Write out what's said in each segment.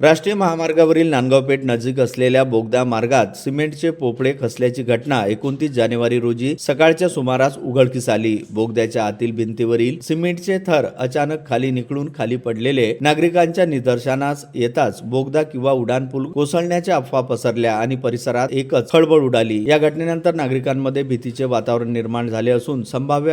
राष्ट्रीय महामार्गावरील नांदगावपेठ नजीक असलेल्या बोगदा मार्गात सिमेंटचे पोपळे खसल्याची घटना एकोणतीस जानेवारी रोजी सकाळच्या सुमारास उघडकीस आली. बोगद्याच्या आतील भिंतीवरील सिमेंटचे थर अचानक खाली निकळून खाली पडलेले नागरिकांच्या निदर्शनास येताच बोगदा किंवा उड्डाणपूल कोसळण्याच्या अफवा पसरल्या आणि परिसरात एकच खळबळ उडाली. या घटनेनंतर नागरिकांमध्ये भीतीचे वातावरण निर्माण झाले असून संभाव्य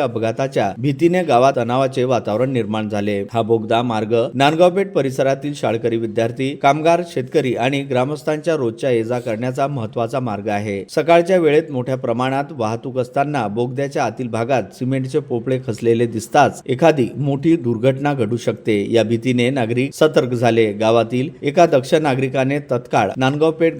अपघाताच्या भीतीने गावात तणावाचे वातावरण निर्माण झाले. हा बोगदा मार्ग नांदगावपेठ परिसरातील शाळकरी विद्यार्थी कामगार शेतकरी आणि ग्रामस्थांच्या रोजच्या ये जा करण्याचा महत्त्वाचा मार्ग आहे. सकाळच्या वेळेत मोठ्या प्रमाणात वाहतूक असताना बोगद्याच्या आतील भागात सिमेंटचे पोपळे खचलेले दिसताच एखादी मोठी दुर्घटना घडू शकते. या भीतीने नागरिक सतर्क झाले. गावातील एका दक्ष नागरिकाने तत्काळ नांदगावपेठ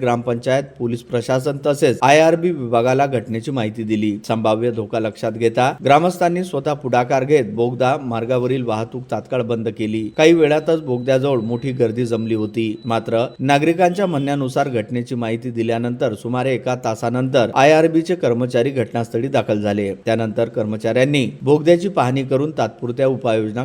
ग्रामपंचायत पोलीस प्रशासन तसेच आय आर बी विभागाला घटनेची माहिती दिली. संभाव्य धोका लक्षात घेता ग्रामस्थांनी स्वतः पुढाकार घेत बोगदा मार्गावरील वाहतूक तात्काळ बंद केली. काही वेळातच बोगद्याजवळ मोठी गर्दी जमली होती. मात्र नागरिकांच्या म्हणण्यानुसार घटनेची माहिती दिल्यानंतर सुमारे एका तासानंतर आयआरबीचे कर्मचारी घटनास्थळी दाखल झाले. त्यानंतर कर्मचाऱ्यांनी बोगद्याची पाहणी करून तात्पुरत्या उपाययोजना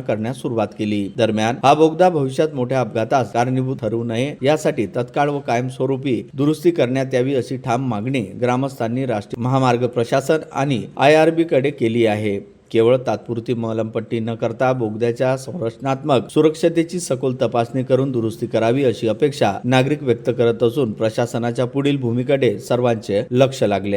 करण्यास सुरुवात केली. दरम्यान हा बोगदा भविष्यात मोठ्या अपघातास कारणीभूत ठरवू नये यासाठी तत्काळ व कायमस्वरूपी दुरुस्ती करण्यात यावी अशी ठाम मागणी ग्रामस्थांनी राष्ट्रीय महामार्ग प्रशासन आणि आयआरबी कडे केली आहे. केवळ तात्पुरती मलमपट्टी न करता बोगद्याच्या संरचनात्मक सुरक्षतेची सखोल तपासणी करून दुरुस्ती करावी अशी अपेक्षा नागरिक व्यक्त करत असून प्रशासनाच्या पुढील भूमिकेकडे सर्वांचे लक्ष लागले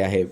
आहे.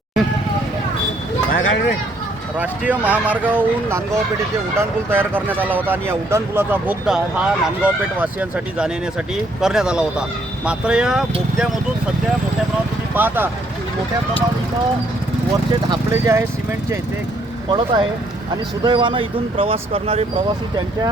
राष्ट्रीय महामार्गावरून नांदगावपेठ येथे उड्डाणपूल तयार करण्यात आला होता आणि या उड्डाणपुलाचा बोगदा हा नांदगावपेठ वासियांसाठी जाण्यासाठी करण्यात आला होता. मात्र या बोगद्यामधून सध्या मोठ्या प्रमाणात तुम्ही पाहता मोठ्या प्रमाणात इथं वरचे धापले जे आहे सिमेंटचे ते पडत आहे आणि सुदैवानं इथून प्रवास करणारे प्रवासी त्यांच्या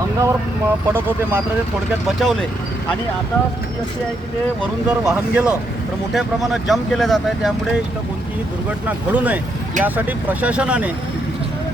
अंगावर म- पडत होते. मात्र ते थोडक्यात बचावले. आणि आता स्थिती अशी आहे की ते वरून जर वाहन गेलं तर मोठ्या प्रमाणात जम केलं जात आहे त्यामुळे इथं कोणतीही दुर्घटना घडू नये. यासाठी प्रशासनाने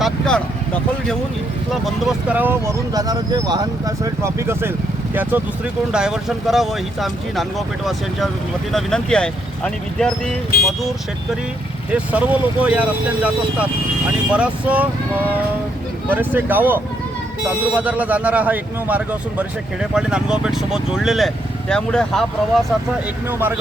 तात्काळ दखल घेऊन इथला बंदोबस्त करावा. वरून जाणारं जे वाहन असेल ट्रॉफिक असेल त्याचं दुसरीकडून डायव्हर्शन करावं हीच आमची नांदगाव पेठवासियांच्या वतीनं विनंती आहे. आणि विद्यार्थी मजूर शेतकरी हे सर्व लोक या रस्त्याने जात असतात. आणि बराचसं बरेचसे गावं चांदूर बाजारला जाणारा हा एकमेव मार्ग असून बरेचसे खेडेपाडे नांदगावपेठ सोबत जोडलेले आहे. त्यामुळे हा प्रवासाचा एकमेव मार्ग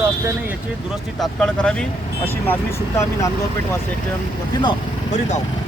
असल्याने याची दुरुस्ती तात्काळ करावी अशी मागणी सुद्धा आम्ही नांदगावपेठ वासियांच्या वतीनं करीत आहोत.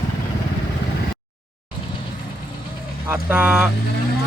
आता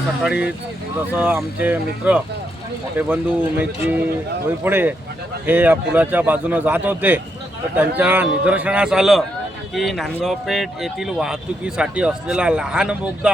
सकाळी जसं आमचे मित्र मोठे बंधू उमेशजी भोईपुडे हे या पुलाच्या बाजूनं जात होते. तर त्यांच्या निदर्शनास आलं की नांदगावपेठ येथील वाहतुकीसाठी असलेला लहान बोगदा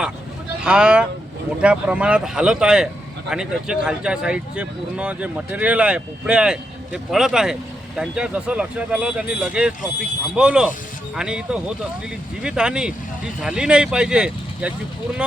हा मोठ्या प्रमाणात हालत आहे आणि त्याचे खालच्या साईडचे पूर्ण जे मटेरियल आहे पोपडे आहे ते पळत आहे. त्यांच्या जसं लक्षात आलं त्यांनी लगेच ट्रॉफिक थांबवलं आणि इथं होत असलेली जीवितहानी ही झाली नाही पाहिजे याची पूर्ण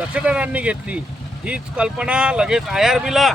दक्षता त्यांनी घेतली. हीच कल्पना लगेच आय आर बीला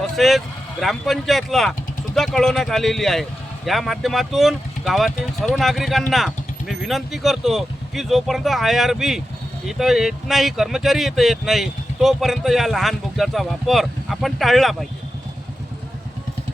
तसेच ग्रामपंचायतला सुद्धा कळवण्यात आलेली आहे. या माध्यमातून गावातील सर्व नागरिकांना मी विनंती करतो की जोपर्यंत आय आर बी इथं येत नाही कर्मचारी इथं येत नाही तोपर्यंत या लहान बोगद्याचा वापर आपण टाळला पाहिजे.